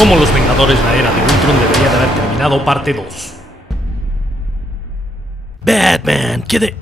Como los Vengadores la era de Ultron debería de haber terminado parte 2. Batman, ¿qué de...?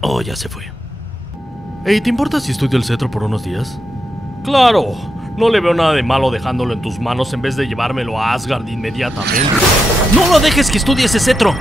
Oh, ya se fue. Ey, ¿te importa si estudio el cetro por unos días? Claro, no le veo nada de malo dejándolo en tus manos en vez de llevármelo a Asgard inmediatamente. ¡No lo dejes que estudie ese cetro!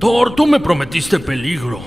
Thor, tú me prometiste peligro.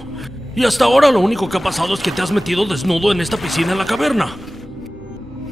Y hasta ahora lo único que ha pasado es que te has metido desnudo en esta piscina en la caverna.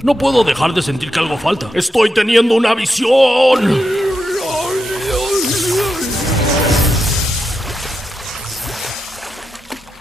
No puedo dejar de sentir que algo falta. Estoy teniendo una visión.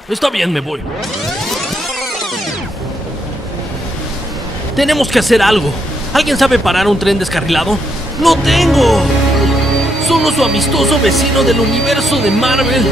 Está bien, me voy. Tenemos que hacer algo. ¿Alguien sabe parar un tren descarrilado? ¡Lo tengo! Solo su amistoso vecino del universo de Marvel,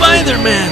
Spider-Man.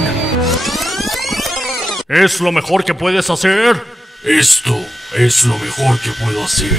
Es lo mejor que puedes hacer. Esto es lo mejor que puedo hacer.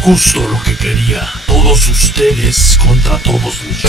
Justo lo que quería. Todos ustedes contra todos mis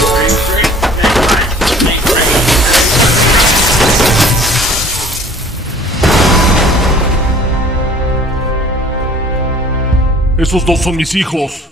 Esos dos son mis hijos.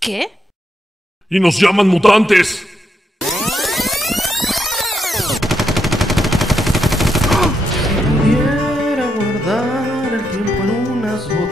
¿Qué? Y nos llaman mutantes.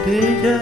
Botellas,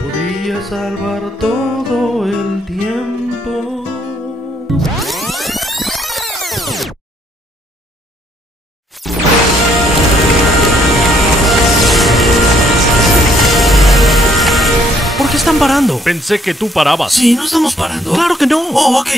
podría salvar todo el tiempo. ¿Por qué están parando? Pensé que tú parabas. Sí, no estamos parando. ¡Claro que no! Oh, ok.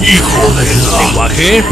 Hijo de la... ¿Lenguaje?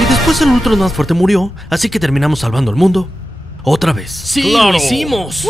Y después el Ultron más fuerte murió, así que terminamos salvando al mundo. Otra vez. Sí, lo lo hicimos.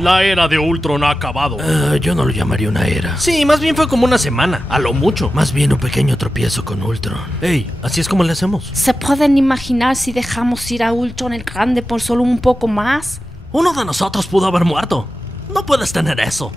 La era de Ultron ha acabado. Ah, yo no lo llamaría una era. Sí, más bien fue como una semana, a lo mucho. Más bien un pequeño tropiezo con Ultron. Ey, así es como le hacemos. ¿Se pueden imaginar si dejamos ir a Ultron el Grande por solo un poco más? Uno de nosotros pudo haber muerto. No puedes tener eso.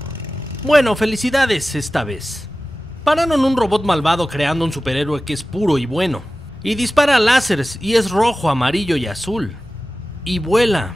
Bueno, felicidades esta vez. Pararon un robot malvado creando un superhéroe que es puro y bueno. Y dispara láseres y es rojo, amarillo y azul. Y vuela.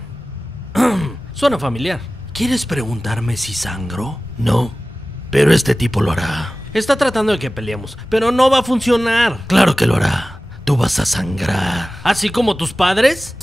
Suena familiar. ¿Quieres preguntarme si sangro? No. Pero este tipo lo hará. Está tratando de que peleemos, pero no va a funcionar. Claro que lo hará. Tú vas a sangrar. ¿Así como tus padres?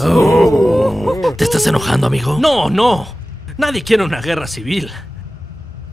¿Te estás enojando, amigo? No, no. Nadie quiere una guerra civil.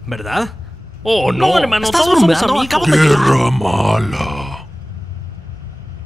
¿Verdad? Oh, no. hermano, ¿Estás todos somos amigos. Acabo de- Guerra mala.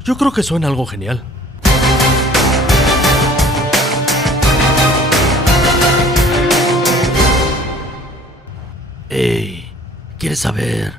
Yo creo que suena algo genial. Ey, ¿quieres saber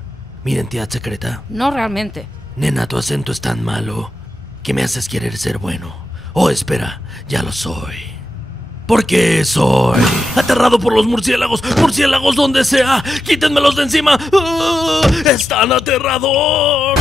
mi identidad secreta? No realmente. Nena, tu acento es tan malo que me haces querer ser bueno. Oh, espera, ya lo soy. ¿Por qué soy? Aterrado por los murciélagos, murciélagos donde sea, quítenmelos de encima. ¡Ah! ¡Es tan aterrador!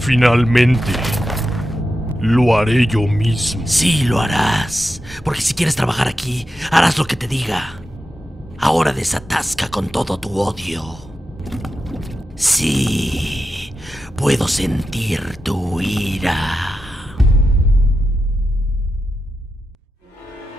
Finalmente. Lo haré yo mismo. Sí, lo harás. Porque si quieres trabajar aquí, harás lo que te diga. Ahora desatasca con todo tu odio. Sí, puedo sentir tu ira.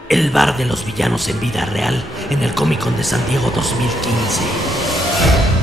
El bar de los villanos en vida real en el Comic Con de San Diego 2015.